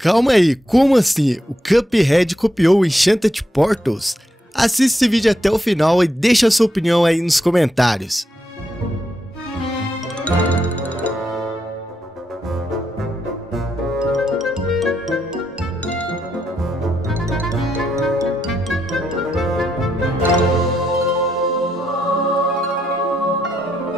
Calma aí, como assim? O Cuphead copiou o Enchanted Portals? Assista esse vídeo até o final e deixa a sua opinião aí nos comentários.